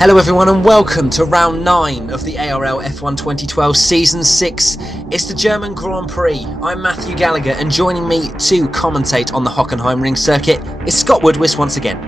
Hello, everyone, and welcome to round nine of the ARL F1 2012 Season 6. It's the German Grand Prix. I'm Matthew Gallagher, and joining me to commentate on the Hockenheimring circuit is Scott Woodwis once again.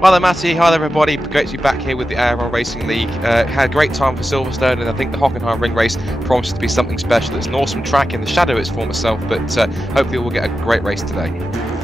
Hi there, Matty. Hi there, everybody. Great to be back here with the ARL Racing League. Uh, had a great time for Silverstone, and I think the Hockenheimring race promises to be something special. It's an awesome track in the shadow of its former self, but uh, hopefully we'll get a great race today.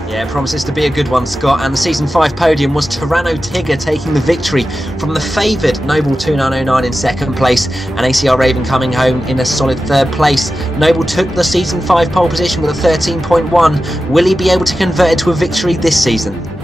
Yeah, promises to be a good one, Scott. And the season five podium was Tyranno Tigger taking the victory from the favoured Noble 2909 in second place, and ACR Raven coming home in a solid third place. Noble took the season five pole position with a 13.1. Will he be able to convert it to a victory this season?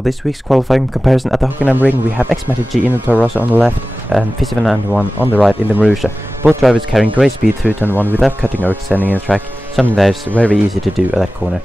For this week's qualifying comparison at the Hockenheimring, we have Xmatic in the Toro on the left and Fizzy1 on the right in the Marussia. Both drivers carrying great speed through turn 1 without cutting or extending in the track, something that is very easy to do at that corner.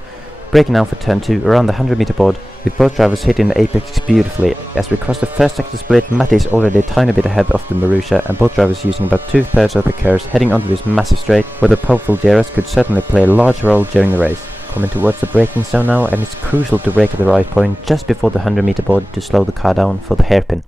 Braking now for turn 2 around the 100 meter board, with both drivers hitting the apex beautifully. As we cross the first sector split, Matti is already a tiny bit ahead of the Marussia and both drivers using about two thirds of the curves heading onto this massive straight where the powerful DRS could certainly play a large role during the race coming towards the braking zone now and it's crucial to brake at the right point just before the 100 meter board to slow the car down for the hairpin.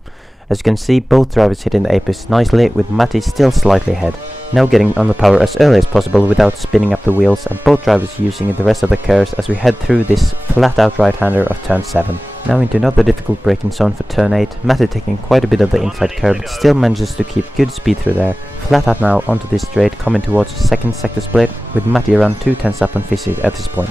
As you can see both drivers hitting the apex nicely with Matti still slightly ahead. Now getting on the power as early as possible without spinning up the wheels and both drivers using the rest of the curves as we head through this flat out right hander of turn 7. Now into another difficult braking zone for turn 8, Matti taking quite a bit of the inside curve but still manages to keep good speed through there. Flat out now onto this straight coming towards the second sector split with Matti around 2 tenths up on Fizzy at this point.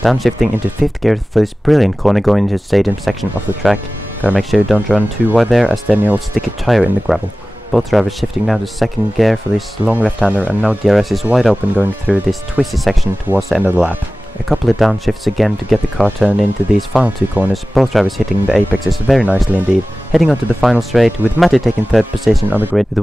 Downshifting into 5th gear for this brilliant corner going into the stadium section of the track. Gotta make sure you don't run too wide there as then you'll stick a tire in the gravel. Both drivers shifting now to second gear for this long left-hander and now DRS is wide open going through this twisty section towards the end of the lap. A couple of downshifts again to get the car turned into these final two corners, both drivers hitting the apexes very nicely indeed. Heading onto the final straight with Matti taking third position on the grid with a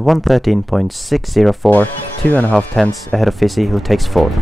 113.604, two and a half tenths ahead of Fizzy who takes fourth.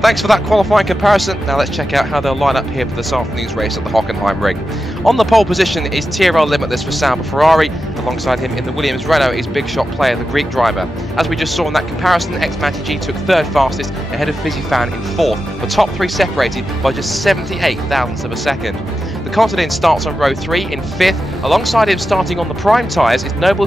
Thanks for that qualifying comparison. Now let's check out how they'll line up here for this afternoon's race at the Hockenheim Ring. On the pole position is TRL Limitless for Sauber Ferrari. Alongside him in the Williams Renault is Big Shot Player, the Greek driver. As we just saw in that comparison, X G took third fastest ahead of Fizzy Fan in fourth. The top three separated by just 78 thousandths of a second. The Continent starts on row 3 in 5th. Alongside him starting on the prime tyres is Noble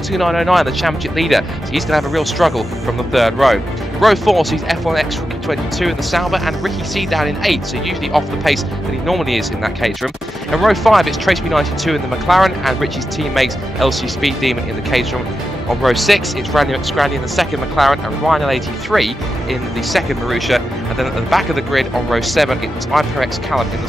2909, the championship leader, so he's going to have a real struggle from the third row. Row 4 sees F1X Crookie 22 in the Sauber and Ricky C down in 8, so usually off the pace that he normally is in that Caterham. In row 5 it's Trace B92 in the McLaren and Richie's teammates LC Speed Demon in the Caterham. On row 6 it's Randy McScrandy in the second McLaren and Ryan L83 in the second Marussia. And then at the back of the grid on row 7 it's IPOX Callum in the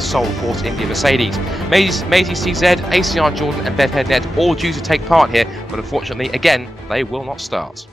sole Force India Mercedes. Maisie, CZ, ACR Jordan and Bedhead Net all due to take part here, but unfortunately again they will not start.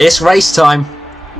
It's race time.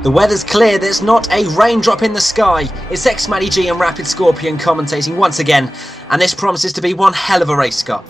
The weather's clear, there's not a raindrop in the sky. It's X Matty G and Rapid Scorpion commentating once again, and this promises to be one hell of a race, Scott.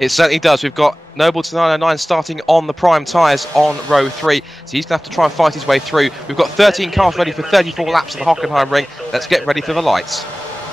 It certainly does. We've got Noble 2909 starting on the prime tyres on row 3, so he's going to have to try and fight his way through. We've got 13 cars ready for 34 laps of the Hockenheimring. Let's get ready for the lights.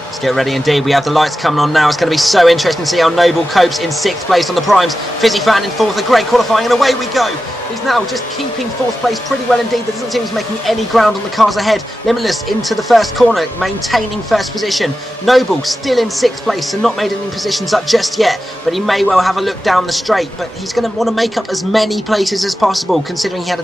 Let's get ready indeed. We have the lights coming on now. It's going to be so interesting to see how Noble copes in sixth place on the primes. Fizzy Fan in fourth. A great qualifying, and away we go. He's now just keeping fourth place pretty well indeed. There doesn't seem he's making any ground on the cars ahead. Limitless into the first corner, maintaining first position. Noble still in sixth place and not made any positions up just yet, but he may well have a look down the straight. But he's going to want to make up as many places as possible, considering he had a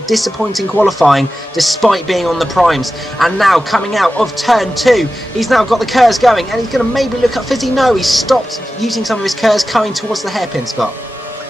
disappointing qualifying despite being on the primes. And now coming out of turn two, he's now got the curves going, and he's going to maybe look at Fizzy. No, he stopped using some of his curves coming towards the hairpin, Scott.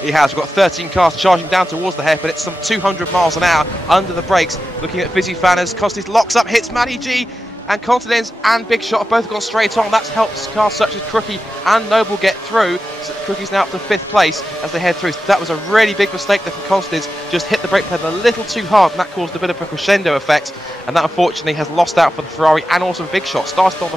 He has. We've got 13 cars charging down towards the hairpin. It's some 200 miles an hour under the brakes. Looking at Fizzy Fanners. Costis locks up, hits Matty G. And Continents and Big Shot have both gone straight on. That's helped cars such as Crookie and Noble get through. So Crookie's now up to fifth place as they head through. So that was a really big mistake there from Continents. Just hit the brake pedal a little too hard, and that caused a bit of a crescendo effect. And that unfortunately has lost out for the Ferrari and also Big Shot. Started on the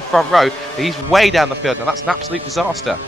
front row, he's way down the field. Now that's an absolute disaster.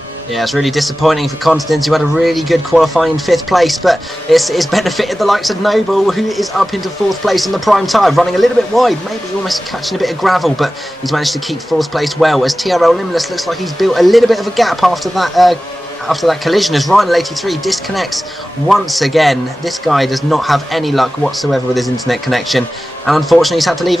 Yeah, it's really disappointing for Continents, who had a really good qualifying fifth place, but it's, it's benefited the likes of Noble, who is up into fourth place on the prime tyre, running a little bit wide, maybe almost catching a bit of gravel, but he's managed to keep fourth place well, as TRL Limitless looks like he's built a little bit of a gap after that uh, after that collision as Ryan 83 disconnects once again. This guy does not have any luck whatsoever with his internet connection, and unfortunately he's had to leave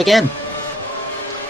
again.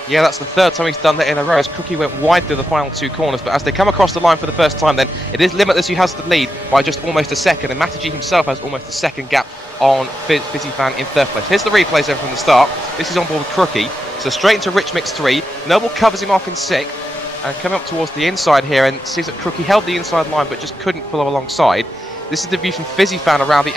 Yeah, that's the third time he's done that in a row as Crookie went wide through the final two corners. But as they come across the line for the first time, then it is Limitless who has the lead by just almost a second. And Matty G himself has almost a second gap on Fizzy Fan in third place. Here's the replays over from the start. This is on board with Crookie. So straight into Rich Mix 3. Noble covers him off in sixth. And coming up towards the inside here and sees that Crookie held the inside line but just couldn't follow alongside. This is the view from Fizzy Fan around the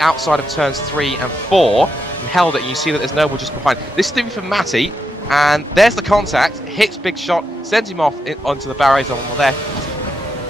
outside of turns 3 and 4. And held it and you see that there's Noble just behind. This is the view from Matty and there's the contact, hits big shot, sends him off in, onto the barriers on the left.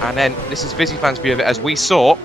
And then this is Fan's view of it as we saw.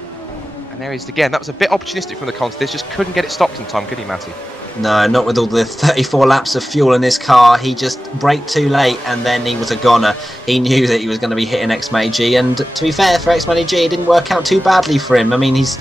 And there he is again. That was a bit opportunistic from the contest, just couldn't get it stopped in time, could he, Matty? No, not with all the 34 laps of fuel in his car. He just braked too late and then he was a goner. He knew that he was going to be hitting X G, and to be fair for X G, it didn't work out too badly for him. I mean, he's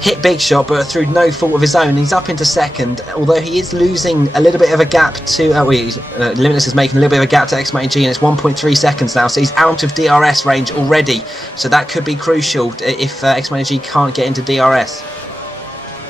hit Big Shot, but through no fault of his own, he's up into second. Although he is losing a little bit of a gap to, uh, well, uh, Limitless is making a little bit of a gap to XMAG, and it's 1.3 seconds now, so he's out of DRS range already. So that could be crucial if uh, XMAG can't get into DRS.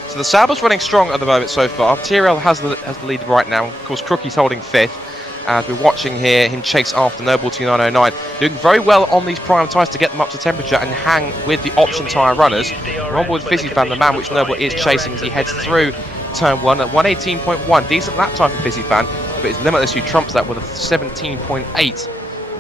So the Sauber's running strong at the moment so far. TRL has the, has the lead right now. Of course, Crookie's holding fifth as we're watching here him chase after Noble 2909. Doing very well on these prime tyres to get them up to temperature and hang with the option tyre runners. We're on Fan, the man which Noble is chasing as he heads through turn 1 at 118.1. Decent lap time for Fizzy Fan, but it's Limitless who trumps that with a 17.8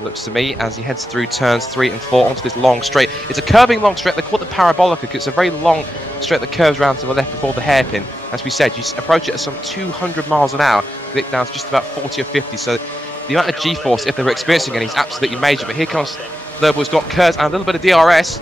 looks to me as he heads through turns three and four onto this long straight. It's a curving long straight. They call it the Parabolika because it's a very long straight that curves around to the left before the hairpin. As we said, you approach it at some 200 miles an hour, it down to just about 40 or 50. So the amount of G-force, if they were experiencing any, is absolutely major. But here comes Lurboy's got curves and a little bit of DRS.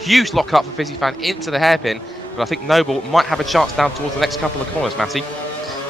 Huge lock up for Fizzy Fan into the hairpin. But I think Noble might have a chance down towards the next couple of corners, Matty.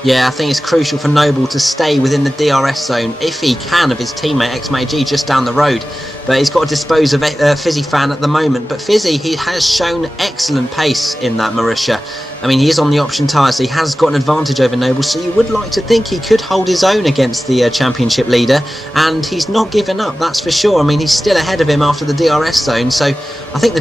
Yeah, I think it's crucial for Noble to stay within the DRS zone if he can of his teammate XMAG just down the road. But he's got to dispose of uh, Fizzy Fan at the moment. But Fizzy, he has shown excellent pace in that Marussia. I mean, he is on the option tyre, so he has got an advantage over Noble. So you would like to think he could hold his own against the uh, championship leader. And he's not given up, that's for sure. I mean, he's still ahead of him after the DRS zone. So I think the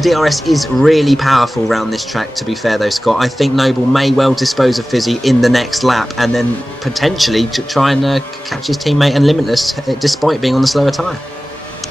DRS is really powerful around this track, to be fair, though, Scott. I think Noble may well dispose of Fizzy in the next lap and then potentially try and uh, catch his teammate and Limitless uh, despite being on the slower tyre.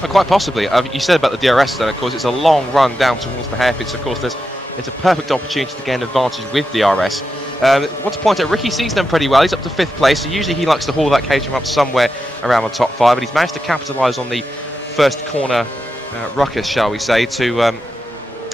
Well, quite possibly. Uh, you said about the DRS then, of course, it's a long run down towards the hairpins. Of course, there's it's a perfect opportunity to gain advantage with DRS. Um, want to point out, Ricky sees them pretty well. He's up to fifth place, so usually he likes to haul that Caterham up somewhere around the top five, but he's managed to capitalise on the first corner uh, ruckus, shall we say, to um,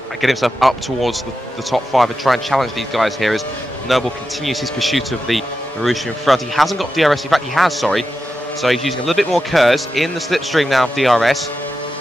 get himself up towards the, the, top five and try and challenge these guys here as Noble continues his pursuit of the Marussia in front. He hasn't got DRS, in fact, he has, sorry. So he's using a little bit more KERS in the slipstream now of DRS.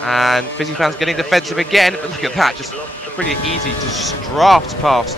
And Fizzy Fan's getting defensive again, but look at that, just pretty easy to just draft past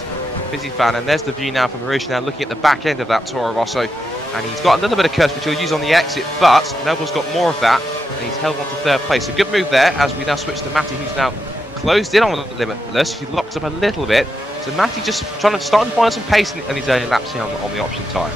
Fizzy Fan. And there's the view now from Marussia now looking at the back end of that Toro Rosso. And he's got a little bit of KERS which he'll use on the exit, but Noble's got more of that. And he's held on to third place. A good move there as we now switch to Matty, who's now closed in on the limitless. He locked up a little bit. So Matty just trying to start to find some pace in, in his early uh, laps here on, on the option tyre.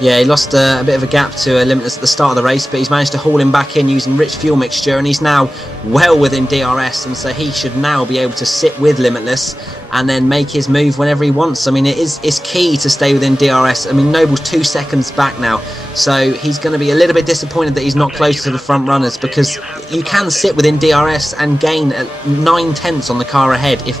Yeah, he lost uh, a bit of a gap to uh, Limitless at the start of the race, but he's managed to haul him back in using rich fuel mixture, and he's now well within DRS, and so he should now be able to sit with Limitless and then make his move whenever he wants. I mean, it is it's key to stay within DRS. I mean, Noble's two seconds back now, so he's going to be a little bit disappointed that he's not closer to the front runners because you can sit within DRS and gain uh, nine tenths on the car ahead if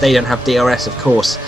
they don't have DRS, of course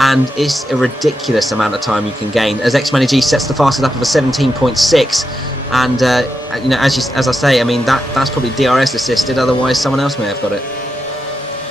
and it's a ridiculous amount of time you can gain. As X-Manager sets the fastest lap of a 17.6 and uh, you know as you, as I say I mean that that's probably DRS assisted otherwise someone else may have got it.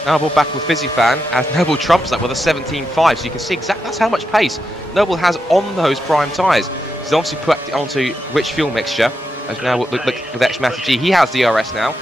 Noble back with Fizzy Fan as Noble trumps that with a 17.5 so you can see exactly that's how much pace Noble has on those prime tyres. He's obviously put it onto rich fuel mixture as now look, look with X G. He has DRS now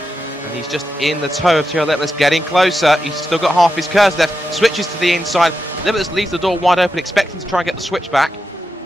and he's just in the toe of Limitless, getting closer. He's still got half his KERS left. Switches to the inside. Limitless leaves the door wide open, expecting to try and get the switch back.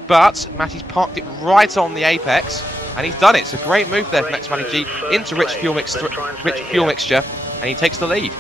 But Matty's parked it right on the apex, and he's done it. It's a great move there from X G into rich fuel, mix rich fuel mixture, and he takes the lead.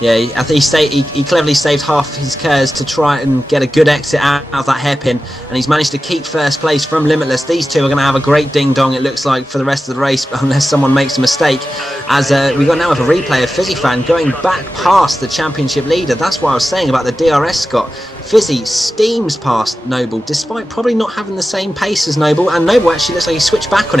Yeah, he, I think he, stayed, he, he cleverly saved half his curves to try and get a good exit out, of that hairpin, and he's managed to keep first place from Limitless. These two are going to have a great ding dong, it looks like, for the rest of the race, unless someone makes a mistake. As uh, we got now have a replay of Fizzy Fan going back past the championship leader. That's what I was saying about the DRS, Scott. Fizzy steams past Noble, despite probably not having the same pace as Noble, and Noble actually looks like he switched back on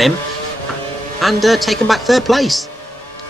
him and uh, taken back third place.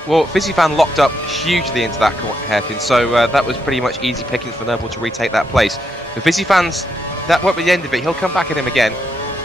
Well, Fizzy Fan locked up hugely into that hairpin, so uh, that was pretty much easy pickings for Noble to retake that place. The Fizzy Fan's, that won't be the end of it. He'll come back at him again.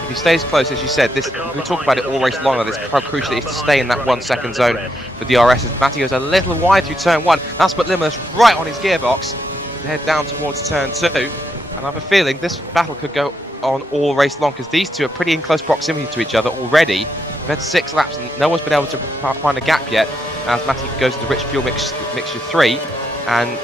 If he stays close, as you said, this we talk about it all race long. This how crucial it is to stay in that one second zone for DRS. As Matty goes a little wide through turn one, that's put Limitless right on his gearbox head down towards turn two. And I have a feeling this battle could go on all race long because these two are pretty in close proximity to each other already. Had six laps and no one's been able to find a gap yet as Matty goes to the rich fuel mix, mixture 3 and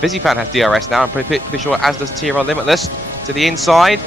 Fizzy Fan has DRS now. I'm pretty, pretty sure as does TRL Limitless to the inside.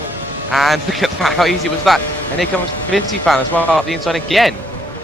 And look at that how easy was that? And here comes Fizzy Fan as well up the inside again.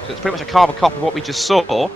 So it's pretty much a carbon copy of what we just saw.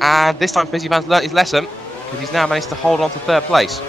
And this time Fizzy Fan's learnt his lesson because he's now managed to hold on to third place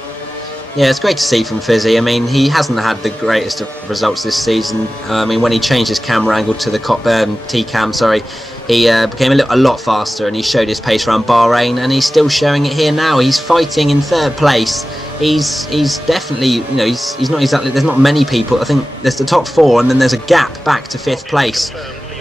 yeah, it's great to see from Fizzy. I mean, he hasn't had the greatest of results this season. Uh, I mean, when he changed his camera angle to the Cockburn T-cam, sorry, he uh, became a, little, a, lot faster and he showed his pace around Bahrain, and he's still showing it here now. He's fighting in third place. He's he's definitely you know he's he's not exactly. There's not many people. I think there's the top four, and then there's a gap back to fifth place.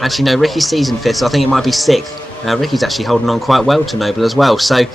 Actually, no, Ricky's season fifth, so I think it might be sixth. Uh, Ricky's actually holding on quite well to Noble as well. So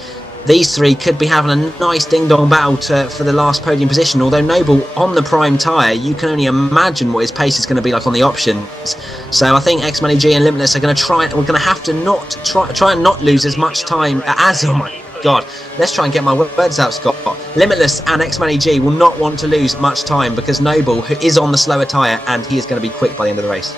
these three could be having a nice ding-dong battle to, for the last podium position. Although Noble on the prime tyre, you can only imagine what his pace is going to be like on the options. So I think X Money G and Limitless are going to try. And we're going to have to not try try and not lose as much time as. Oh my God! Let's try and get my words out, Scott. Limitless and X Money G will not want to lose much time because Noble is on the slower tyre and he is going to be quick by the end of the race.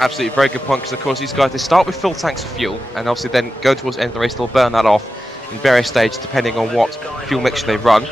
Absolutely, very good point because of course these guys they start with full tanks of fuel and obviously then go towards the end of the race they'll burn that off in various stages depending on what fuel mixture they run.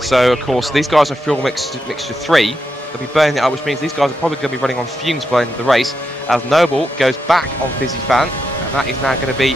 So of course these guys are fuel mix mixture 3. They'll be burning it up which means these guys are probably going to be running on fumes by the end of the race as Noble goes back on Fizzy Fan and that is now going to be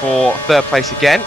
for third place again.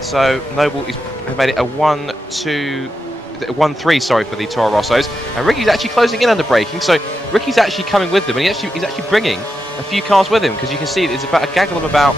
So Noble is, has made it a 1-2 1-3 sorry for the Toro Rossos and Ricky's actually closing in under braking so Ricky's actually coming with them and he actually, he's actually bringing a few cars with him because you can see there's about a gaggle of about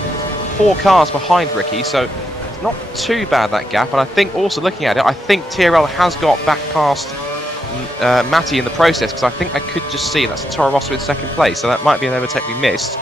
four cars behind Ricky so not too bad that gap, and I think also looking at it, I think TRL has got back past mm, uh, Matty in the process because I think I could just see that's Toro Rosso in second place, so that might be an overtake we missed.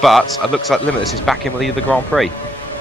But it looks like Limitless is back in of the Grand Prix.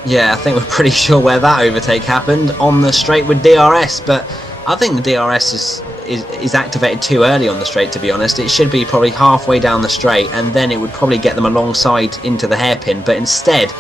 Yeah, I think we're pretty sure where that overtake happened on the straight with DRS, but I think the DRS is, is, is activated too early on the straight. To be honest, it should be probably halfway down the straight, and then it would probably get them alongside into the hairpin. But instead,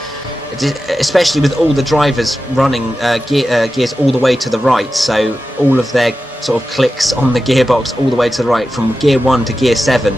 especially with all the drivers running uh, gear, uh, gears all the way to the right. So all of their sort of clicks on the gearbox all the way to the right from gear 1 to gear 7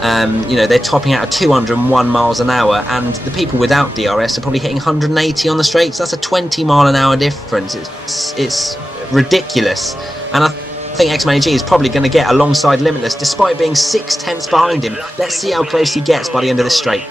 um, you know they're topping out at 201 miles an hour. And the people without DRS are probably hitting 180 on the straights. That's a 20 mile an hour difference. It's it's ridiculous. And I think X G is probably going to get alongside Limitless despite being six tenths behind him. Let's see how close he gets by the end of the straight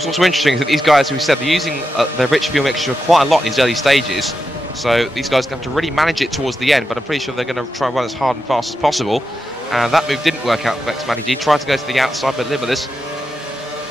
What's also interesting is that these guys, who we said, they're using uh, their rich fuel mixture quite a lot in these early stages. So these guys have to really manage it towards the end, but I'm pretty sure they're going to try and run as hard and fast as possible. And that move didn't work out for Vex G. Tried to go to the outside, but Limitless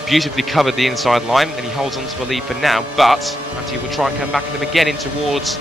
beautifully covered the inside line, and he holds on to the lead for now. But Matty will try and come back at them again in towards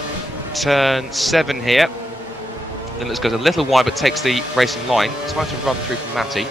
turn 7 here. Limitless goes a little wide, but takes the racing line. Tries to run through from Matty.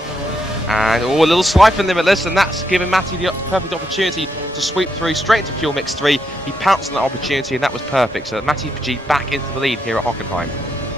And oh, a little slide from Limitless, and that's given Matty the perfect opportunity to sweep through straight into Fuel Mix 3. He pounced on that opportunity, and that was perfect. So Matty G back into the lead here at Hockenheim.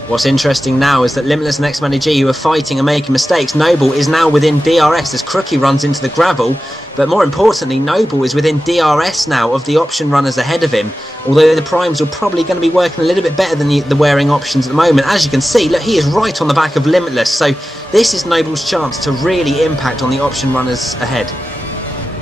What's interesting now is that Limitless and X G, who are fighting and making mistakes, Noble is now within DRS as Crookie runs into the gravel. But more importantly, Noble is within DRS now of the option runners ahead of him. Although the primes are probably going to be working a little bit better than the, the wearing options at the moment. As you can see, look, he is right on the back of Limitless. So this is Noble's chance to really impact on the option runners ahead.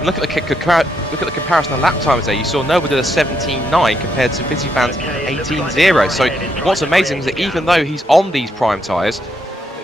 Look at the look at the comparison of lap times there. You saw Noble did a 17.9 compared to Fizzy Fan's 18.0. So what's amazing is that even though he's on these prime tyres,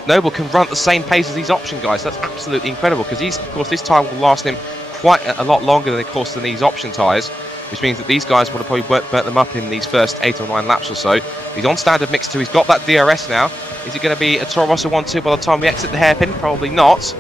Noble can run at the same pace as these option guys. That's absolutely incredible because of course, this tyre will last him quite a lot longer than, of course, than these option tyres. which means that these guys would have probably burnt, them up in these first eight or nine laps or so. He's on standard mix two. He's got that DRS now. Is it going to be a Toro Rosso 1 2 by the time we exit the hairpin? Probably not.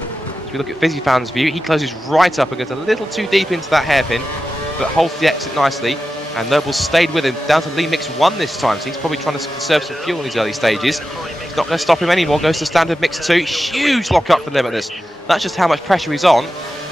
As we look at Fizzy Fan's view, he closes right up and goes a little too deep into that hairpin, but holds the exit nicely. And Noble stayed with him down to Lean Mix 1 this time, so he's probably trying to conserve some fuel in these early stages. He's not going to stop him anymore, goes to standard mix 2. Huge lock up for Limitless. That's just how much pressure he's on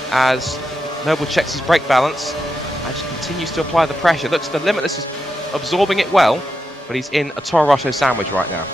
as Noble checks his brake balance and just continues to apply the pressure. Looks the Limitless is absorbing it well, but he's in a Toro Rosso sandwich right now.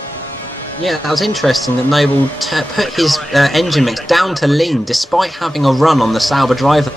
Yeah, that was interesting that Noble t- put his uh, engine mix down to lean despite having a run on the Sauber driver.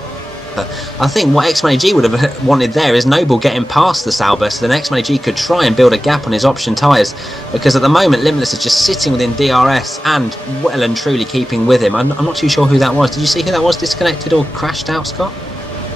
I think what X G would have wanted there is Noble getting past the Sauber so then X G could try and build a gap on his option tyres because at the moment Limitless is just sitting within DRS and well and truly keeping with him. I'm, I'm not too sure who that was. Did you see who that was disconnected or crashed out, Scott?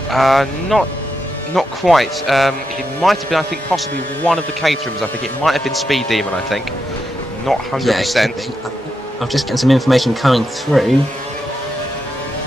Uh, not not quite. Um, it might have been, I think, possibly one of the Caterhams. I think it might have been Speed Demon, I think. Not 100%. Yeah, I'm just getting some information coming through.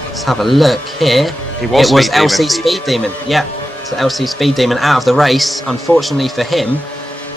Let's have a look here. It was, it was Speed LC Demon. Speed Demon. Yeah, so LC Speed Demon out of the race, unfortunately for him.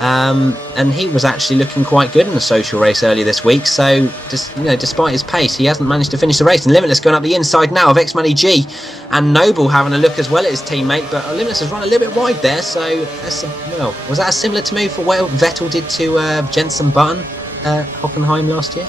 Um, and he was actually looking quite good in the social race earlier this week. So, just, you know, despite his pace, he hasn't managed to finish the race. And Limitless going up the inside now of X Money G, and Noble having a look as well at his teammate. But Limitless has run a little bit wide there. So, that's a, well, was that a similar to move for what Vettel did to uh, Jenson Button, uh, Hockenheim last year?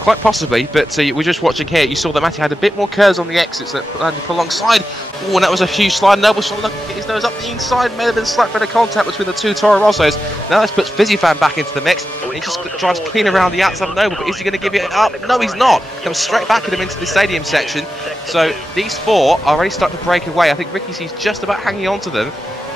Quite possibly, but uh, we're just watching here. You saw that Matty had a bit more curves on the exits that landed alongside. Oh, and that was a huge slide. Noble shot look at his nose up the inside. May have been a slight bit of contact between the two Toro Rossos. Now this puts Fizzy Fan back into the mix. He just drives clean around the outside of Noble, but is he going to give it up? No, he's not. Comes straight back at him into the stadium section. So these four are already starting to break away. I think Ricky C's just about hanging on to them.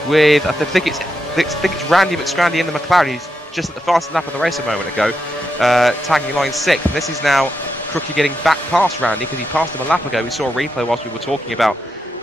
With I think it's I think it's Randy McScrandy in the McLaren. He's just at the fastest lap of the race a moment ago, uh, tagging line sixth. This is now Crookie getting back past Randy because he passed him a lap ago. We saw a replay whilst we were talking about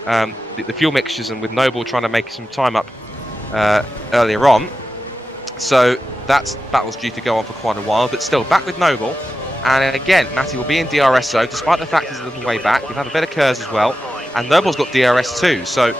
um, the, the, fuel mixtures and with Noble trying to make some time up uh, earlier on. So that battle's due to go on for quite a while, but still back with Noble. And again, Matty will be in DRS zone, despite the fact he's a little way back. He'll have a bit of curves as well. And Noble's got DRS too, so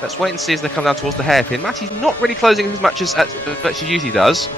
let's wait and see as they come down towards the hairpin. Matty's not really closing as much as, as, much usually does.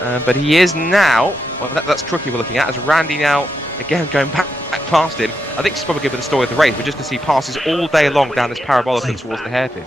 Um, but he is now, well, that, that's Crookie we're looking at, as Randy now, again, going back, back past him. I think it's probably good with the story of the race. We're just going to see passes all day long down this parabolic towards the hairpin.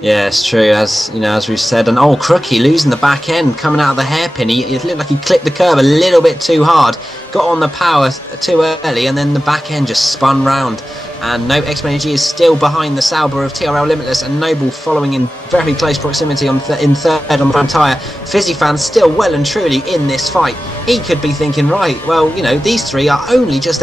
Yeah, it's true. As you know, as we've said, and oh, Crookie losing the back end coming out of the hairpin. He, it looked like he clipped the curb a little bit too hard, got on the power too early, and then the back end just spun round. And no X G is still behind the Sauber of TRL Limitless, and Noble following in very close proximity on th in third on the front tyre. Fizzy fan still well and truly in this fight. He could be thinking, right, well, you know, these three are only just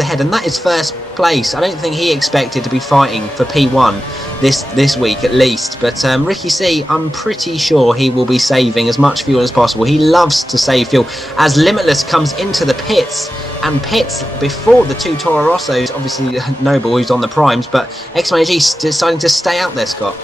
ahead, and that is first place. I don't think he expected to be fighting for P1 this this week at least. But um, Ricky C, I'm pretty sure he will be saving as much fuel as possible. He loves to save fuel as Limitless comes into the pits and pits before the two Toro Rossos. Obviously, Noble who's on the primes, but XMG deciding to stay out there, Scott.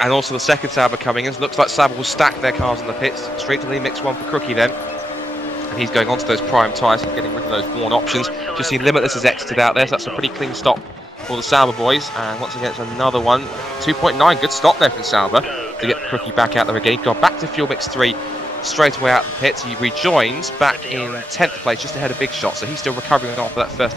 And also the second Sauber coming in. Looks like Sauber will stack their cars in the pits. Straight to the mix one for Crookie then. And he's going onto those prime tyres and getting rid of those worn options. Just seen Limitless has exited out there, so that's a pretty clean stop for the Sauber boys. And once again, it's another one. 2.9, good stop there from Sauber to get Crookie back out there again. Gone back to Fuel Mix 3 straight away out the pits. He rejoins back in 10th place, just ahead of Big Shot. So he's still recovering after that first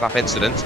lap incident.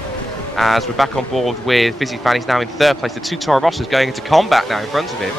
As we're back on board with Fizzy Fan, he's now in third place. The two Toro Rossos going into combat now in front of him.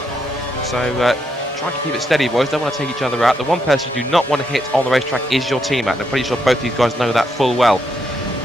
So uh, try to keep it steady, boys. Don't want to take each other out. The one person you do not want to hit on the racetrack is your teammate. And I'm pretty sure both these guys know that full well.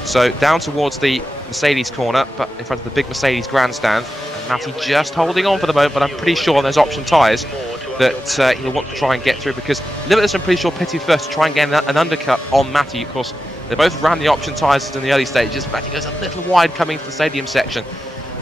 So down towards the Mercedes corner, but in front of the big Mercedes grandstand. And Matty just holding on for the moment, but I'm pretty sure on those option tyres that uh, he'll want to try and get through because Limitless, I'm pretty sure, pitted first to try and get an, an undercut on Matty. Of course, they both ran the option tyres in the early stages. Matty goes a little wide coming to the stadium section.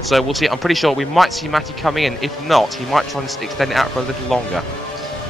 So we'll see. I'm pretty sure we might see Matty coming in. If not, he might try and extend it out for a little longer.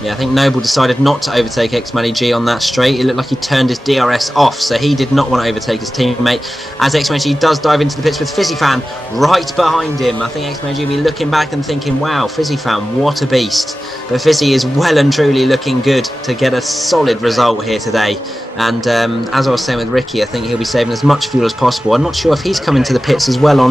Yeah, I think Noble decided not to overtake X Money G on that straight. It looked like he turned his DRS off, so he did not want to overtake his teammate. As X Money G does dive into the pits with Fizzy Fan right behind him. I think X Money G will be looking back and thinking, wow, Fizzy Fan, what a beast. But Fizzy is well and truly looking good to get a solid result here today. And um, as I was saying with Ricky, I think he'll be saving as much fuel as possible. I'm not sure if he's coming to the pits as well or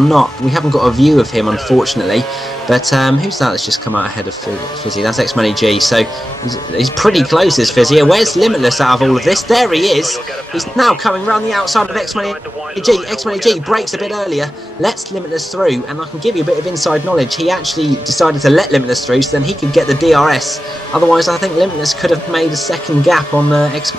not. We haven't got a view of him, unfortunately. But um, who's that that's just come out ahead of Fizzy? That's X Money G. So he's, pretty close, this Fizzy. Where's Limitless out of all of this? There he is. He's now coming around the outside of X Money G. X Money G brakes a bit earlier, lets Limitless through, and I can give you a bit of inside knowledge. He actually decided to let Limitless through so then he could get the DRS. Otherwise, I think Limitless could have made a second gap on uh, X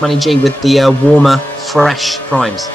Money G with the uh, warmer, fresh primes.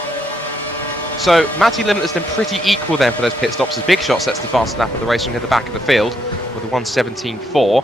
So Matty Limitless then pretty equal then for those pit stops as Big Shot sets the fastest lap of the race from near the back of the field with a 117.4.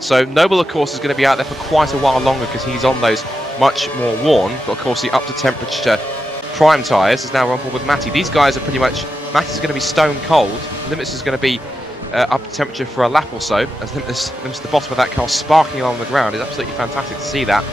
So Noble of course is going to be out there for quite a while longer because he's on those much more worn, but of course the up to temperature prime tyres is now on board with Matty. These guys are pretty much, Matty's going to be stone cold, Limitless is going to be uh, up to temperature for a lap or so as Limitless, Limitless the bottom of that car sparking along the ground. It's absolutely fantastic to see that.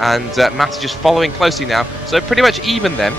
And uh, Matty just following closely now. So pretty much even then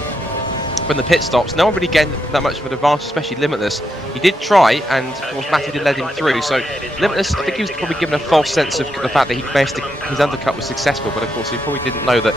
from the pit stops. No one really gained that much of an advantage, especially Limitless. He did try, and of course Matty did let him through. So Limitless, I think he was probably given a false sense of the fact that he managed his undercut was successful, but of course he probably didn't know that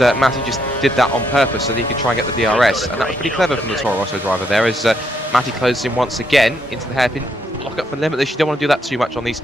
uh, Matty just did that on purpose so that he could try and get the DRS, and that was pretty clever from the Toro Rosso driver there. As uh, Matty closes in once again into the hairpin, lock up for Limitless. You don't want to do that too much on these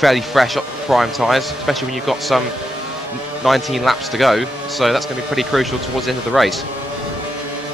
fairly fresh prime tyres, especially when you've got some 19 laps to go. So that's going to be pretty crucial towards the end of the race.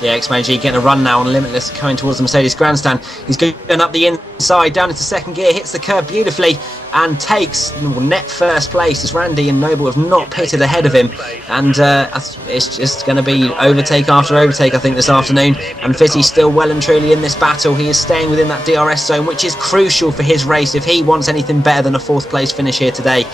Yeah, X-G getting a run now on Limitless, coming towards the Mercedes Grandstand. He's going up the inside, down into second gear, hits the curb beautifully, and takes net first place as Randy and Noble have not pitted ahead of him. And uh, it's just going to be overtake after overtake, I think, this afternoon. And Fizzy's still well and truly in this battle. He is staying within that DRS zone, which is crucial for his race if he wants anything better than a fourth place finish here today.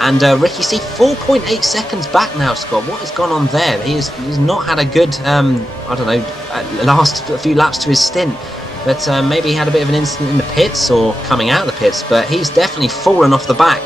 And uh, Ricky C, 4.8 seconds back now, Scott. What has gone on there? He has, he's not had a good, um, I don't know, uh, last few laps to his stint. But uh, maybe he had a bit of an incident in the pits or coming out of the pits. But he's definitely fallen off the back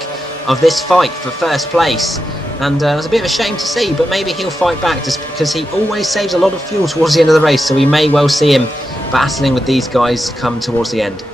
of this fight for first place. And uh, it's a bit of a shame to see, but maybe he'll fight back just because he always saves a lot of fuel towards the end of the race. So we may well see him battling with these guys come towards the end.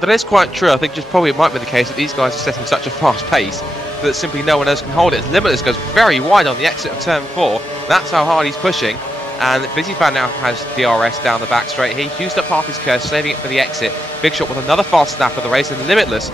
But That is quite true. I think just probably it might be the case that these guys are setting such a fast pace that simply no one else can hold it. Limitless goes very wide on the exit of turn four. That's how hard he's pushing. And Fan now has DRS down the back straight. He used up half his curve, saving it for the exit. Big Shot with another fast snap of the race, and Limitless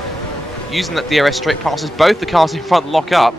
using that DRS straight passes both the cars in front lock up.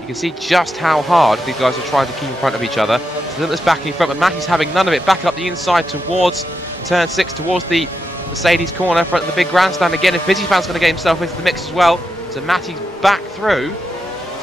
You can see just how hard these guys are trying to keep in front of each other. So Limitless back in front, but Matty's having none of it. Back up the inside towards turn six, towards the Mercedes corner, front of the big grandstand again. Fizzy Fan's going to get himself into the mix as well. So Matty's back through.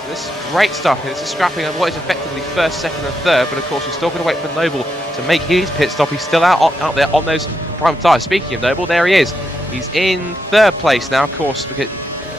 This is great stuff. This is scrapping on what is effectively first, second, and third. But of course, we're still going to wait for Noble to make his pit stop. He's still out out there on those prime tyres. Speaking of Noble, there he is. He's in third place now, of course, because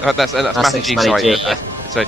uh, that's uh, that's, that's Matty G. Sorry. G, yeah. uh, so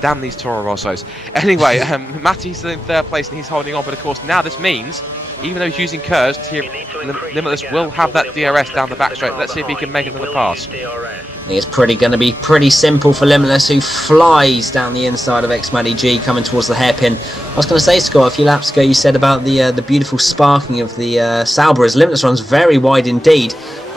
damn these Toro Rossos. Anyway, um, Matty's still in third place and he's holding on. But of course, now this means even though he's using curves, Limitless will have that DRS down the back straight. Let's see if he can make another pass. I think it's pretty going to be pretty simple for Limitless, who flies down the inside of X G, coming towards the hairpin. I was going to say, Scott, a few laps ago, you said about the uh, the beautiful sparking of the uh, Sauber as Limitless runs very wide indeed. I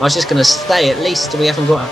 was just going to stay. At least we haven't got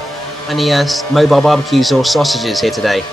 any uh, mobile barbecues or sausages here today.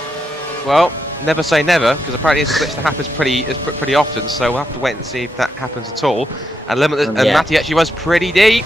Well, never say never because apparently it's a glitch that happens pretty pretty often. So we'll have to wait and see if that happens at all. And Limitless, um, yeah. and Matty actually was pretty deep,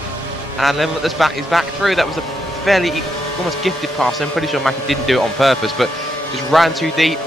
and Limitless back is back through. That was a fairly almost gifted pass. I'm pretty sure Matty didn't do it on purpose, but just ran too deep,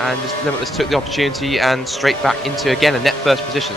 and just Limitless took the opportunity and straight back into again a net first position.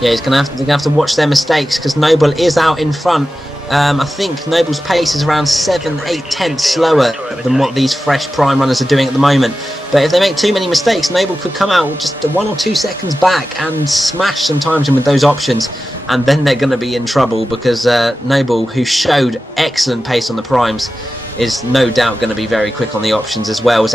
Yeah, he's gonna have to, gonna have to watch their mistakes because Noble is out in front um, I think Noble's pace is around 7 8 tenths slower than what these fresh prime runners are doing at the moment. But if they make too many mistakes, Noble could come out just one or two seconds back and smash some times in with those options. And then they're going to be in trouble because uh, Noble, who showed excellent pace on the primes, is no doubt going to be very quick on the options as well as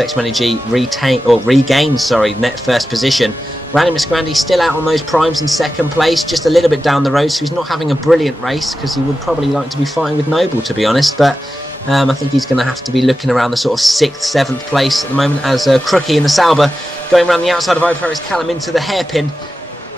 X-Energy retain or regain, sorry, net first position. Randy McScrandy still out on those primes in second place, just a little bit down the road, so he's not having a brilliant race because he would probably like to be fighting with Noble, to be honest. But um, I think he's going to have to be looking around the sort of sixth, seventh place at the moment as uh, Crookie in the Sauber going around the outside of Overparis Callum into the hairpin.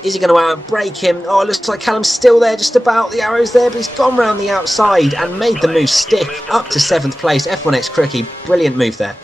Is he going to uh, outbreak him? Oh, it looks like Callum's still there, just about. The arrow's there, but he's gone round the outside and made the move stick up to seventh place. F1X Crookie, brilliant move there.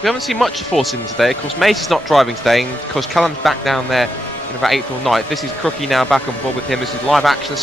We haven't seen much of Force India today. Of course, Mace is not driving today, and of course, Callum's back down there in about 8th or 9th. This is Crookie now back on board with him. This is live action.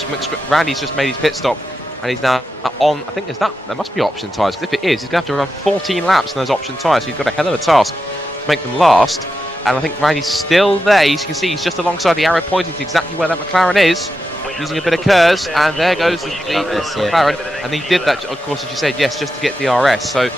Randy's just made his pit stop, and he's now on. I think there's that. There must be option tyres, because if it is, he's going to have to run 14 laps in those option tyres, so he's got a hell of a task to make them last and I think Randy's still there. As you can see, he's just alongside the arrow pointing to exactly where that McLaren is, using a bit of KERS, and there goes the, the, the McLaren, and he did that, of course, as you said, yes, just to get DRS. So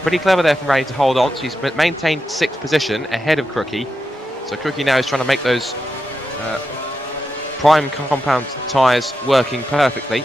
pretty clever there from Randy to hold on. So he's maintained sixth position ahead of Crookie. So Crookie now is trying to make those uh, prime compound tyres working perfectly.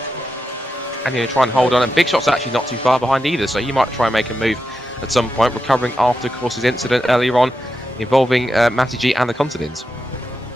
And he'll try and hold on. And Big Shot's actually not too far behind either, so he might try and make a move at some point, recovering after, of course, his incident earlier on involving uh, Matty G and the Contadins.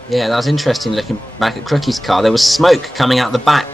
Yeah, that was interesting looking back at Crookie's car. There was smoke coming out the back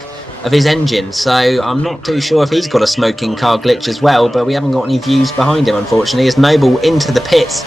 of his engine, so I'm not too sure if he's got a smoking car glitch as well, but we haven't got any views behind him, unfortunately, as Noble into the pits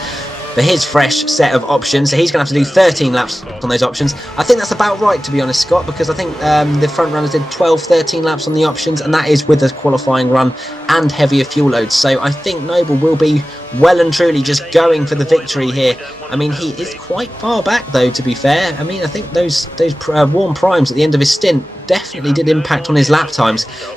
for his fresh set of options. So he's going to have to do 13 laps on those options. I think that's about right, to be honest, Scott, because I think um, the front runners did 12, 13 laps on the options, and that is with a qualifying run and heavier fuel loads. So I think Noble will be well and truly just going for the victory here. I mean, he is quite far back, though, to be fair. I mean, I think those those uh, warm primes at the end of his stint definitely did impact on his lap times.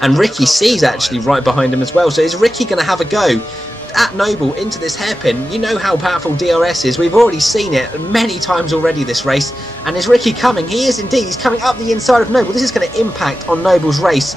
And Ricky C's actually right behind him as well. So is Ricky going to have a go? At Noble into this hairpin. You know how powerful DRS is. We've already seen it many times already this race. And is Ricky coming? He is indeed. He's coming up the inside of Noble. This is going to impact on Noble's race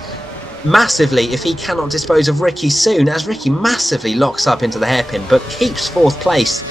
massively if he cannot dispose of Ricky soon, as Ricky massively locks up into the hairpin but keeps fourth place.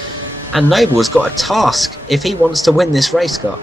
And Noble has got a task if he wants to win this race, Scott.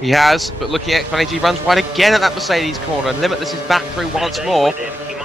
He has, but looking at AG runs wide again at that Mercedes corner. Limitless is back through once more.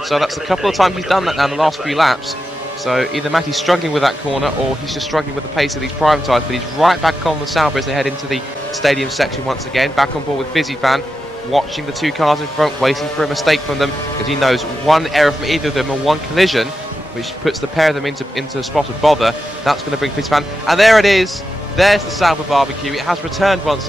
So that's a couple of times he's done that now in the last few laps. So either Matty's struggling with that corner or he's just struggling with the pace of these privatised. But he's right back on the Sauber as they head into the stadium section once again. Back on board with Fizzy Fan, watching the two cars in front, waiting for a mistake from them because he knows one error from either of them or one collision, which puts the pair of them into, into a spot of bother. That's going to bring Fizzy Fan. And there it is. There's the Sauber barbecue. It has returned once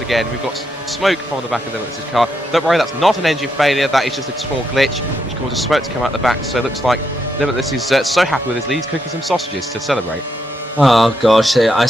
again. We've got smoke from the back of the car. Don't worry, that's not an engine failure. That is just a small glitch which causes smoke to come out the back. So it looks like Limitless is uh, so happy with his he's cooking some sausages to celebrate. Oh gosh, I,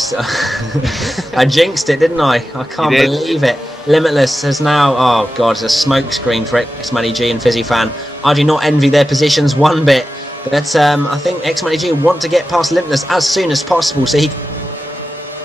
I jinxed it, didn't I? I can't believe it. Limitless has now, oh god, it's a smokescreen for X Money G and Fizzy Fan. I do not envy their positions one bit, but um, I think X Money G want to get past Limitless as soon as possible so he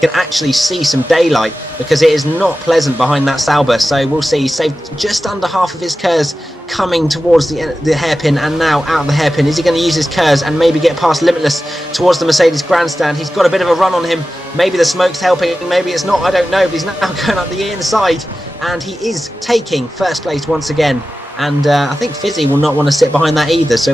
can actually see some daylight because it is not pleasant behind that Sauber. So we'll see. He saved just under half of his KERS coming towards the, the hairpin and now out of the hairpin. Is he going to use his KERS and maybe get past Limitless towards the Mercedes grandstand? He's got a bit of a run on him. Maybe the smoke's helping, maybe it's not. I don't know. But he's now going up the inside and he is taking first place once again. And uh, I think Fizzy will not want to sit behind that either. So it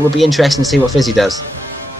will be interesting to see what Fizzy does.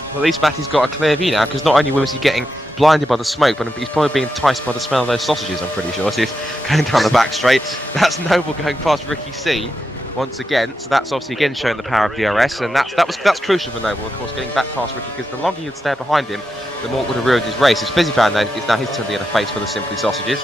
Well, at least Matty's got a clear view now because not only was he getting blinded by the smoke, but he's probably being enticed by the smell of those sausages, I'm pretty sure. So he's going down the back straight. That's Noble going past Ricky C once again. So that's obviously again showing the power of DRS, and that's that was that's crucial for Noble, of course, getting back past Ricky because the longer he'd stay behind him, the more it would have ruined his race. His Fizzy fan now it's now his turn to get a face for the Simply Sausages.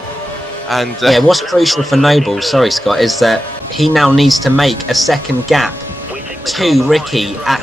And uh, yeah, what's crucial for Noble, sorry Scott, is that he now needs to make a second gap to Ricky at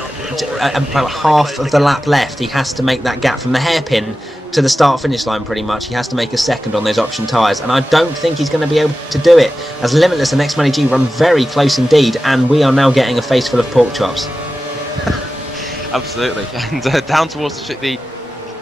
about half of the lap left. He has to make that gap from the hairpin to the start finish line pretty much. He has to make a second on those option tyres, and I don't think he's going to be able to do it as Limitless and X Money G run very close indeed, and we are now getting a face full of pork chops. Absolutely, and uh, down towards the, the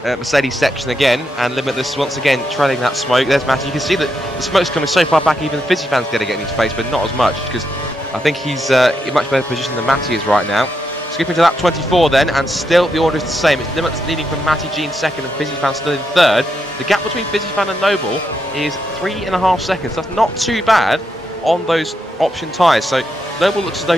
uh, Mercedes section again, and Limitless once again trailing that smoke. There's Matty. You can see that the smoke's coming so far back, even the Fizzy fans to get in his face, but not as much because I think he's uh, in much better position than Matty is right now. Skipping to lap 24 then, and still the order is the same. It's Limits leading from Matty in second and Fizzy Fan still in third. The gap between Fizzy Fan and Noble is three and a half seconds. That's not too bad on those option tyres. So Noble looks as though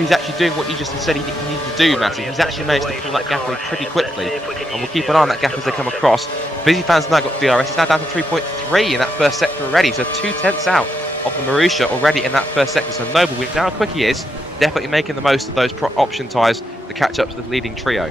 he's actually doing what you just said he, needed to do, Matty. He's actually managed to pull that gap away pretty quickly, and we'll keep an eye on that gap as they come across. Fizzy fans now got DRS. It's now down to 3.3 in that first sector already, so two tenths out of the Marussia already in that first sector. So Noble, with how quick he is, definitely making the most of those option tyres to catch up to the leading trio.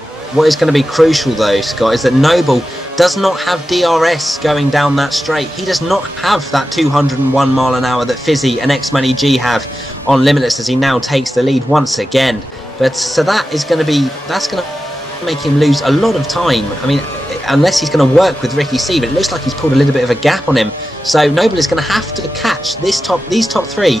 What is going to be crucial though, Scott, is that Noble does not have DRS going down that straight. He does not have that 201 mile an hour that Fizzy and X Money G have on Limitless as he now takes the lead once again. But so that is going to be that's going to make him lose a lot of time. I mean, unless he's going to work with Ricky C, but it looks like he's pulled a little bit of a gap on him. So Noble is going to have to catch this top these top three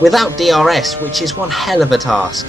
without DRS, which is one hell of a task.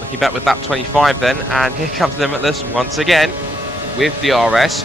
Looking back with lap 25 then, and here comes Limitless once again with DRS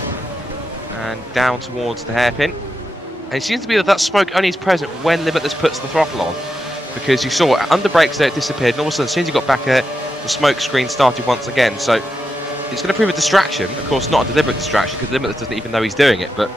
and down towards the hairpin. And it seems to be that that smoke only is present when Limitless puts the throttle on. Because you saw under brakes there it disappeared, and all of a sudden, as soon as he got back there, the smoke screen started once again. So it's going to prove a distraction. Of course, not a deliberate distraction because Limitless doesn't even know he's doing it. But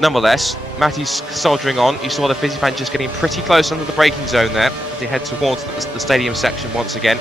nonetheless, Matty's soldiering on. You saw the Fizzy fan just getting pretty close under the braking zone there as he head towards the, stadium section once again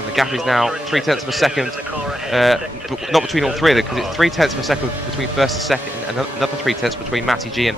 and the gap is now three tenths of a second, uh, not between all three of them, because it's three tenths of a second between first and second, and another three tenths between Matty G and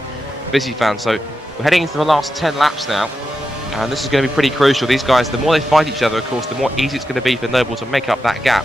Fizzy Fan. So we're heading into the last 10 laps now, and this is going to be pretty crucial. These guys, the more they fight each other, of course, the more easy it's going to be for Noble to make up that gap.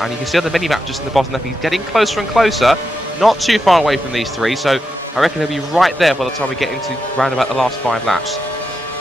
And you can see on the mini map just in the bottom left, he's getting closer and closer, not too far away from these three, so I reckon he'll be right there by the time we get into round about the last five laps.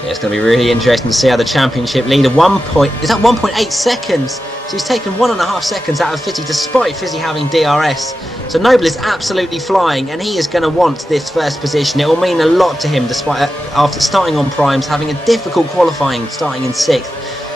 Yeah, it's going to be really interesting to see how the championship leader one point is that 1.8 seconds. So he's taken one and a half seconds out of Fizzy, despite Fizzy having DRS. So Noble is absolutely flying, and he is going to want this first position. It will mean a lot to him, despite uh, after starting on primes, having a difficult qualifying, starting in sixth.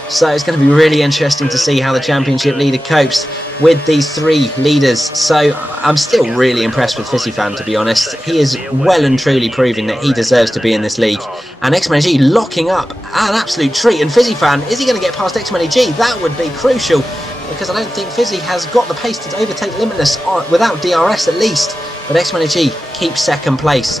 So it's going to be really interesting to see how the championship leader copes with these three leaders. So I'm still really impressed with Fizzy Fan, to be honest. He is well and truly proving that he deserves to be in this league. And X G locking up an absolute treat. And Fizzy Fan, is he going to get past X G? That would be crucial because I don't think Fizzy has got the pace to overtake Limitless uh, without DRS at least. But X G keeps second place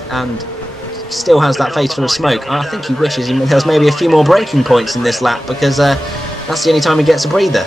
and still has that face full of smoke. I think he wishes he has maybe a few more braking points in this lap because uh, that's the only time he gets a breather.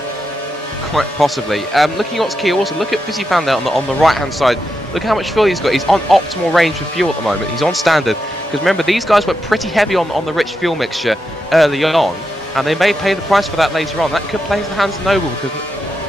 Quite possibly. Um, looking at what's key also, look at Fizzy Fan there on the, on the right hand side. Look how much fuel he's got. He's on optimal range for fuel at the moment. He's on standard. Because remember, these guys went pretty heavy on, on the rich fuel mixture early on. And they may pay the price for that later on. That could play into the hands of Noble because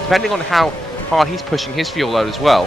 depending on how hard he's pushing his fuel load as well,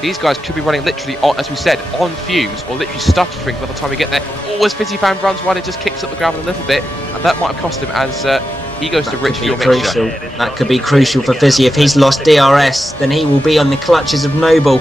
these guys could be running literally, on, as we said, on fumes or literally stuttering by the time we get there. Always Fizzy Fan runs wide and just kicks up the gravel a little bit, and that might have cost him as uh, he goes that to rich fuel crucial. mixture. That could be crucial for Fizzy. If he's lost DRS, then he will be on the clutches of Noble.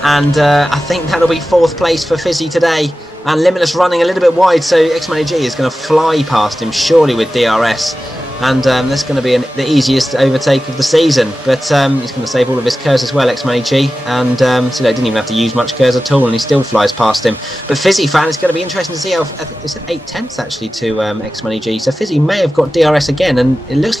And uh, I think that'll be fourth place for Fizzy today. And Limitless running a little bit wide, so X G is going to fly past him, surely with DRS and um, that's going to be an, the easiest overtake of the season. But um, he's going to save all of his KERS as well, X G, and um, so didn't even have to use much KERS at all, and he still flies past him. But Fizzy fan, it's going to be interesting to see how I think they said eight tenths actually to um, X G. So Fizzy may have got DRS again, and it looks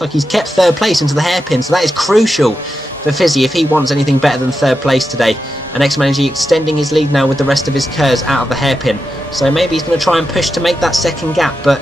like he's kept third place into the hairpin, so that is crucial for Fizzy if he wants anything better than third place today. And X G extending his lead now with the rest of his KERS out of the hairpin. So maybe he's going to try and push to make that second gap, but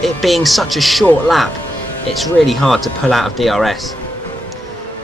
it being such a short lap, it's really hard to pull out of DRS.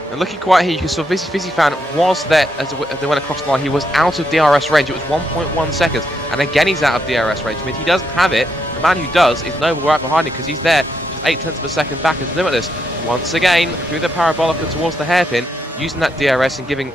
And looking quite here, you can see Fizzy Fizzy Fan was there as they went across the line. He was out of DRS range. It was 1.1 seconds. And again, he's out of DRS range. I mean, he doesn't have it. The man who does is Noble right behind him because he's there just 8 tenths of a second back as Limitless. Once again, through the Parabolika towards the hairpin, using that DRS and giving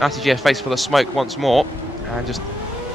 Matty a face full of smoke once more. And just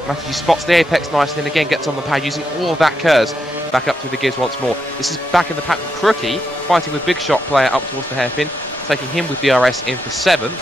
Matty G spots the apex nicely and again gets on the pad using all of that KERS back up through the gears once more. This is back in the pack with Crookie, fighting with Big Shot player up towards the hairpin, taking him with DRS in for 7th.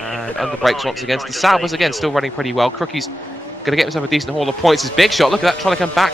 And under brakes once again. The Saubers again still running pretty well. Crookie's going to get himself a decent haul of points. His Big Shot, look at that, trying to come back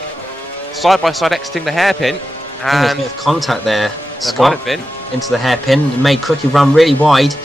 side by side, exiting the hairpin. And a bit of contact there, Scott, into the hairpin. It made Crookie run really wide,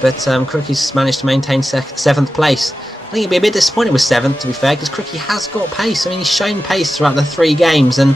but um, Crookie's managed to maintain seventh place. I think he'd be a bit disappointed with seventh, to be fair, because Crookie has got pace. I mean, he's shown pace throughout the three games, and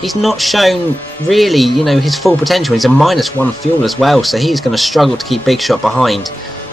he's not shown really, you know, his full potential. He's a minus one fuel as well, so he's going to struggle to keep Big Shot behind.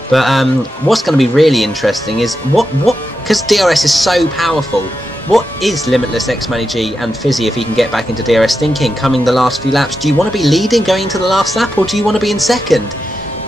But um, what's going to be really interesting is what what because DRS is so powerful. What is Limitless X Money G and Fizzy if he can get back into DRS thinking coming the last few laps? Do you want to be leading going into the last lap or do you want to be in second?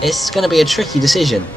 It's going to be a tricky decision.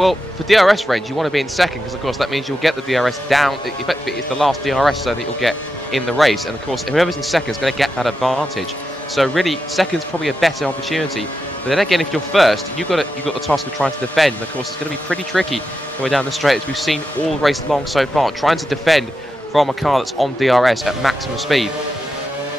Well, for DRS range, you want to be in second because, of course, that means you'll get the DRS down. Effectively, it's the last DRS so that you'll get in the race. And, of course, whoever's in second is going to get that advantage. So, really, second's probably a better opportunity. But then again, if you're first, you've got, a, you've got the task of trying to defend. And, of course, it's going to be pretty tricky going down the straight as we've seen all race long so far. Trying to defend from a car that's on DRS at maximum speed.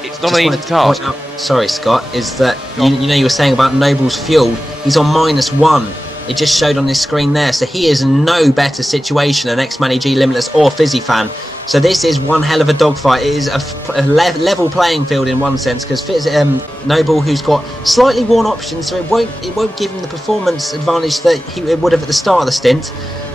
It's not Just an easy task. out- sorry, Scott, is that you, you know you were saying about Noble's fuel? He's on minus one. It just showed on his screen there, so he is in no better situation than X Money G Limitless or Fizzy Fan. So this is one hell of a dogfight. It is a lev- level playing field in one sense because um, Noble, who's got slightly worn options, so it won't it won't give him the performance advantage that he would have at the start of the stint.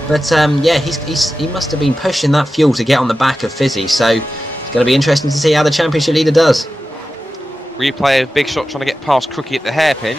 But um, yeah, he's, he's he must have been pushing that fuel to get on the back of Fizzy. So it's going to be interesting to see how the championship leader does. Replay of Big Shot trying to get past Crookie at the hairpin,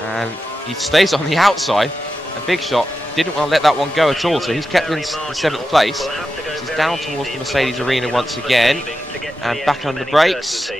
and he stays on the outside. And Big Shot didn't want to let that one go at all, so he's kept in seventh place. He's down towards the Mercedes arena once again, and back on the brakes.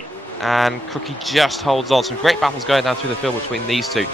And Crookie just holds on. Some great battles going down through the field between these two.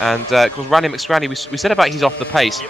And uh, of course, Randy McScrandy, we, we said about he's off the pace.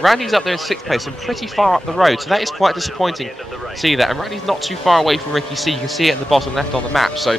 Randy's up there in sixth place and pretty far up the road, so that is quite disappointing. to See that, and Randy's not too far away from Ricky C. You can see it in the bottom left on the map. So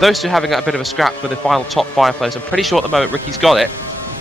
those two having a bit of a scrap for the final top five place. I'm pretty sure at the moment Ricky's got it.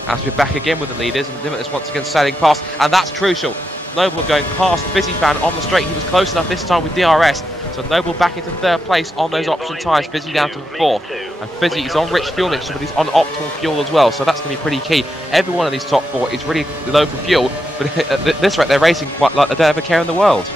As we're back again with the leaders and Limitless once again sailing past, and that's crucial. Noble going past Fizzy Fan on the straight. He was close enough this time with DRS. So Noble back into third place on those option tyres. Fizzy down to fourth. And Fizzy is on rich fuel mixture, but he's on optimal fuel as well. So that's going to be pretty key. Every one of these top four is really low for fuel, but at this rate they're racing quite like they don't have a care in the world.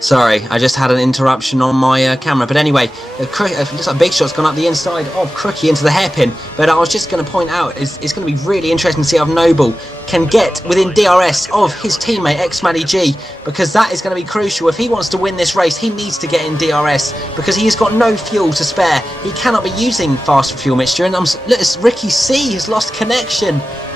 Sorry, I just had an interruption on my uh, camera. But anyway, uh, looks like Big Shot's gone up the inside of Crookie into the hairpin. But I was just going to point out, it's, it's going to be really interesting to see how Noble can get within DRS of his teammate X Matty G, because that is going to be crucial. If he wants to win this race, he needs to get in DRS because he has got no fuel to spare. He cannot be using fast fuel mixture. And I'm, look, it's Ricky C has lost connection.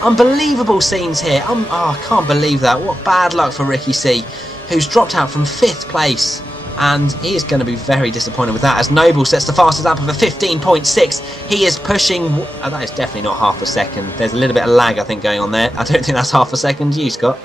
Unbelievable scenes here. Um, oh, I can't believe that. What bad luck for Ricky C who's dropped out from fifth place. And he is going to be very disappointed with that as Noble sets the fastest lap of a 15.6. He is pushing. Oh, that is definitely not half a second. There's a little bit of lag, I think, going on there. I don't think that's half a second. You, Scott?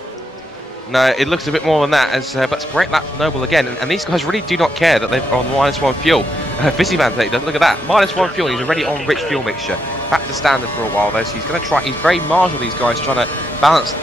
No, it looks a bit more than that. As uh, but it's a great lap Noble again, and, and these guys really do not care that they're on minus one fuel. Uh, look at that, minus one fuel. He's already on rich fuel mixture. Back to standard for a while though, so he's going to try. He's very marginal. These guys trying to balance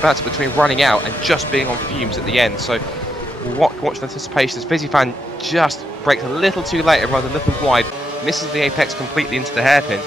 balance between running out and just being on fumes at the end. So watch, watch the anticipation. As Fizzy Fan just breaks a little too late and runs a little wide, misses the apex completely into the hairpin.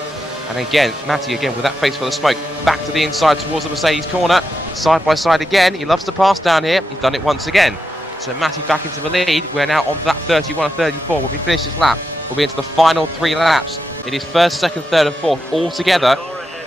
And again, Matty again with that face full of smoke, back to the inside towards the Mercedes corner, side by side again. He loves to pass down here. He's done it once again. So Matty back into the lead. We're now on that 31 and 34. When we finish this lap, we'll be into the final three laps. It is first, second, third, and fourth all together.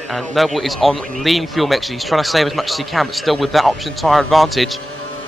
And Noble is on lean fuel mixture. He's trying to save as much as he can, but still with that option tyre advantage,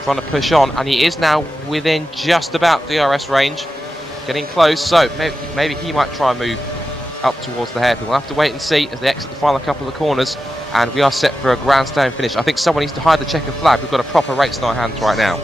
trying to push on. And he is now within just about DRS range, getting close. So maybe, maybe he might try and move up towards the hairpin. We'll have to wait and see as they exit the final couple of corners. And we are set for a grandstand finish. I think someone needs to hide the checkered flag. We've got a proper race in our hands right now.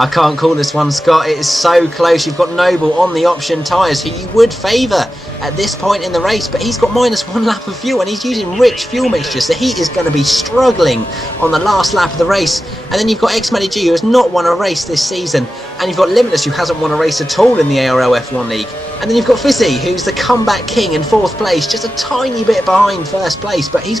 I can't call this one, Scott. It is so close. You've got Noble on the option tyres, who you would favour at this point in the race, but he's got minus one lap of fuel and he's using rich fuel mixture, so he is going to be struggling on the last lap of the race. And then you've got X G, who has not won a race this season, and you've got Limitless, who hasn't won a race at all in the ARL F1 League. And then you've got Fizzy, who's the comeback king in fourth place, just a tiny bit behind first place, but he's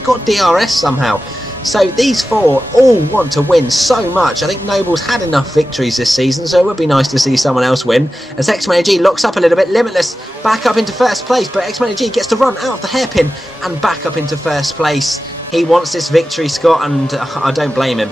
got DRS somehow. So these four all want to win so much. I think Noble's had enough victories this season, so it would be nice to see someone else win. As X G locks up a little bit, Limitless back up into first place, but X G gets to run out of the hairpin and back up into first place. He wants this victory, Scott, and uh, I don't blame him.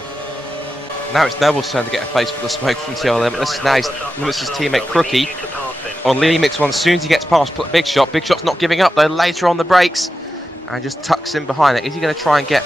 Now it's Noble's turn to get a face for the smoke from TL Limitless. Now he's Limitless' teammate Crookie on Mix one. As soon as he gets past Big Shot, Big Shot's not giving up though. Later on the brakes and just tucks in behind it. Is he going to try and get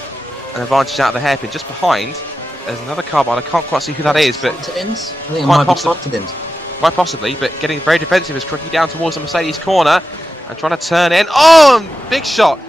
an advantage out of the hairpin? Just behind, there's another car behind. I can't quite see who that is, but Confidence? I think it Quite might possible. be confidence. quite possibly. But getting very defensive as Crookie down towards the Mercedes corner and trying to turn in. Oh, Big Shot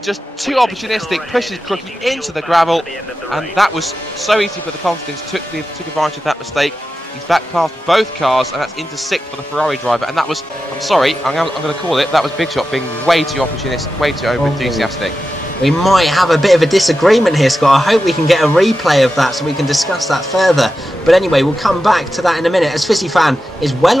just too opportunistic, pushes Crookie into the gravel, and that was so easy for the Continents. Took the, took advantage of that mistake. He's back past both cars, and that's into sixth for the Ferrari driver. And that was, I'm sorry, I'm, I'm going to call it, that was Big Shot being way too opportunistic, way too oh, over enthusiastic. Oh. We might have a bit of a disagreement here, Scott. I hope we can get a replay of that so we can discuss that further. But anyway, we'll come back to that in a minute. As Fizzy Fan is well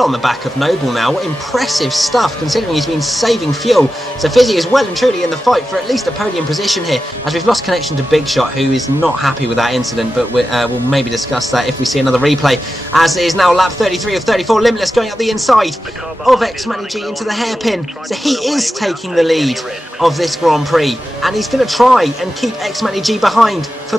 on the back of Noble now. What impressive stuff, considering he's been saving fuel. So Fizzy is well and truly in the fight for at least a podium position here, as we've lost connection to Big Shot, who is not happy with that incident. But we, uh, we'll maybe discuss that if we see another replay. As it is now lap 33 of 34, Limitless going up the inside of X Money G into the hairpin. So he is taking the lead of this Grand Prix, and he's going to try and keep X G behind for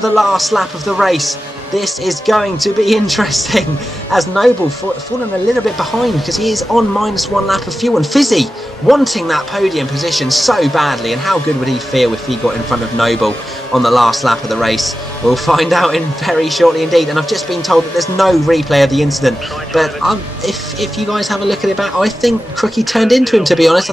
the last lap of the race. This is going to be interesting as Noble fa fallen a little bit behind because he is on minus one lap of fuel and Fizzy wanting that podium position so badly and how good would he feel if he got in front of Noble on the last lap of the race? We'll find out in very shortly indeed and I've just been told that there's no replay of the incident. But um, if, if you guys have a look at it back I think Crookie turned into him to be honest. I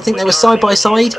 think they were side by side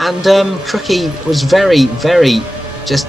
and um, Crookie was very very just,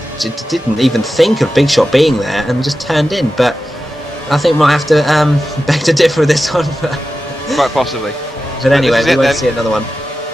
didn't even think of Big Shot being there and just turned in. But I think we might have to um, beg to differ this one. Quite possibly. But anyway, we won't then. see another one.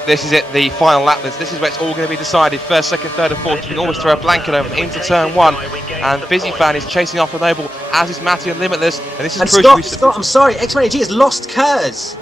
This is it, the final lap. This, this is where it's all going to be decided. First, second, third, and fourth. You can almost throw a blanket over into turn one. And Fizzy Fan is chasing after Noble, as is Matty and Limitless. And this is and Scott, Scott, I'm sorry, X G has lost KERS.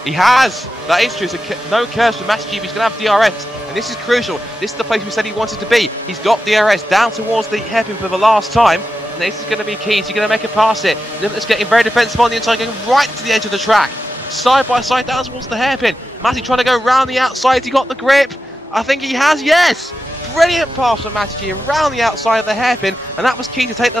He has. That is true. So no KERS for Matty G. He's going to have DRS. And this is crucial. This is the place we said he wanted to be. He's got DRS down towards the hairpin for the last time. And this is going to be key. He's going to make a pass it. Limitless getting very defensive on the inside, going right to the edge of the track. Side by side down towards the hairpin. Matty trying to go round the outside. He got the grip. I think he has, yes! Brilliant pass from Matty around the outside of the hairpin, and that was key to take the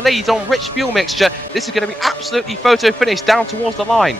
lead on Rich Fuel Mixture. This is going to be absolutely photo finish down towards the line.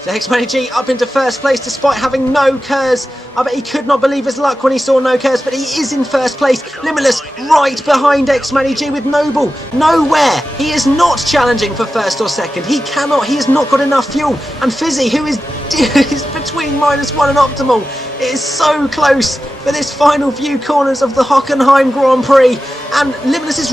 So X-Money G up into first place despite having no KERS. I bet he could not believe his luck when he saw no KERS, but he is in first place. Limitless right behind X-Money G with Noble. Nowhere. He is not challenging for first or second. He cannot. He has not got enough fuel. And Fizzy, who is, is between minus one and optimal, it is so close for this final few corners of the Hockenheim Grand Prix. And Limitless is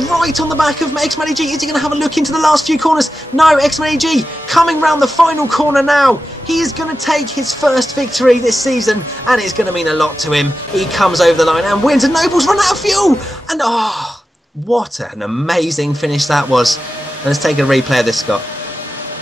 right on the back of X Money G. Is he going to have a look into the last few corners? No, X Money G coming round the final corner now. He is going to take his first victory this season, and it's going to mean a lot to him. He comes over the line and wins, and Noble's run out of fuel. And oh, what an amazing finish that was. Let's take a replay of this, Scott.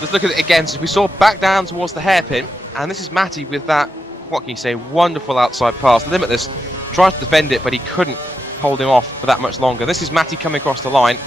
Let's look at it again. So we saw back down towards the hairpin, and this is Matty with that what can you say, wonderful outside pass. Limitless tries to defend it, but he couldn't hold him off for that much longer. This is Matty coming across the line.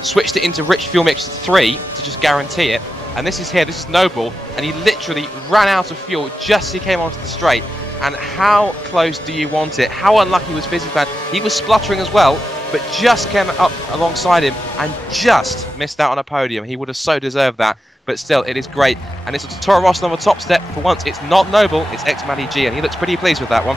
Switched it into Rich Fuel Mix 3 to just guarantee it. And this is here, this is Noble, and he literally ran out of fuel just as he came onto the straight. And how close do you want it? How unlucky was Fizzy Fan? He was spluttering as well, but just came up alongside him and just missed out on a podium. He would have so deserved that but still, it is great. And it's a Toro Rosso on the top step. For once, it's not Noble, it's X Matty G, and he looks pretty pleased with that one.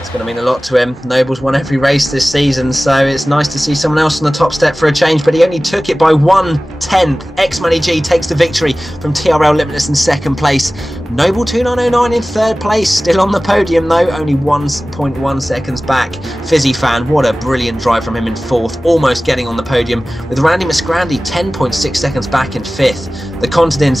It's going to mean a lot to him. Noble's won every race this season, so it's nice to see someone else on the top step for a change, but he only took it by one tenth. X Money G takes the victory from TRL Limitless in second place. Noble 2909 in third place, still on the podium though, only 1.1 seconds back. Fizzy Fan, what a brilliant drive from him in fourth, almost getting on the podium, with Randy Musgrandi 10.6 seconds back in fifth. The Continents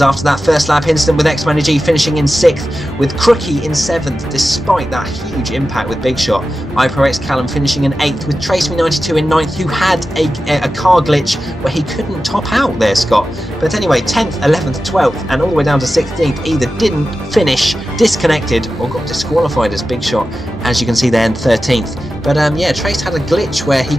after that first lap incident with X Money G finishing in sixth, with Crookie in seventh, despite that huge impact with Big Shot. iProX Callum finishing in 8th with TraceMe92 in ninth, who had a, a, car glitch where he couldn't top out there, Scott. But anyway, 10th, 11th, 12th, and all the way down to 16th either didn't finish, disconnected, or got disqualified as Big Shot, as you can see there in 13th. But um, yeah, Trace had a glitch where he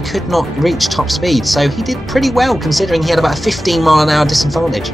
could not reach top speed, so he did pretty well considering he had about a 15 mile an hour disadvantage.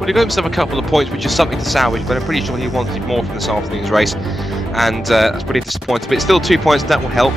Well, he got himself a couple of points, which is something to salvage, but I'm pretty sure he wanted more from this afternoon's race and uh, that's pretty disappointing. But it's still two points, that will help.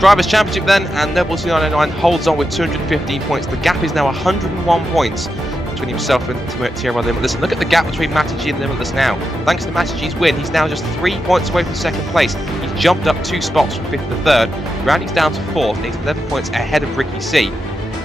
Drivers' Championship then, and Noble 909 holds on with 215 points. The gap is now 101 points between himself and TRL Limitless. And look at the gap between Matty G and Limitless now. Thanks to Matty G's win, he's now just three points away from second place. He's jumped up two spots from fifth to third. Randy's down to fourth, and he's 11 points ahead of Ricky C.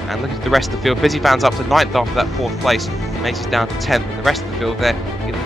And look at the rest of the field. Fizzy Fan's up to ninth after that fourth place. Macy's down to 10th, and the rest of the field there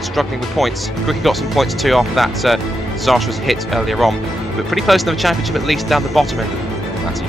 struggling with points. Crookie got some points too after that uh, disastrous hit earlier on, but pretty close to the championship at least down the bottom end. Matthew.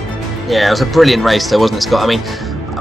Yeah, it was a brilliant race though, wasn't it, Scott? I mean,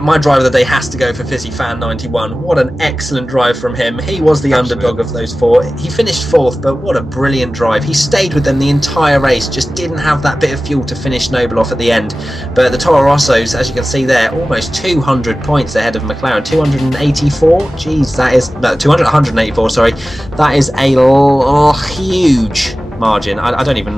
my drive of the day has to go for Fizzy Fan 91. What an excellent drive from him. He was the Absolutely. underdog of those four. He finished fourth, but what a brilliant drive. He stayed with them the entire race, just didn't have that bit of fuel to finish Noble off at the end. But the Toro Rossos, as you can see there, almost 200 points ahead of McLaren. 284? Jeez, that is. No, 200, 184, sorry. That is a l- huge margin. I, I don't even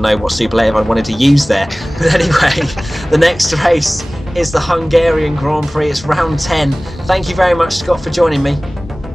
know what superlative I wanted to use there. But anyway, the next race is the Hungarian Grand Prix. It's round 10. Thank you very much, Scott, for joining me.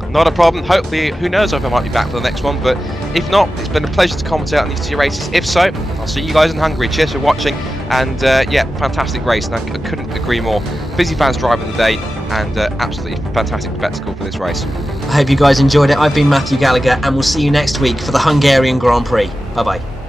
Not a problem. Hopefully, who knows if I might be back for the next one. But if not, it's been a pleasure to commentate on these two races. If so, I'll see you guys in Hungary. Cheers for watching. And uh, yeah, fantastic race. And I, couldn't agree more. Fizzy fans drive of the day, and uh, absolutely fantastic spectacle for this race. I hope you guys enjoyed it. I've been Matthew Gallagher, and we'll see you next week for the Hungarian Grand Prix. Bye bye.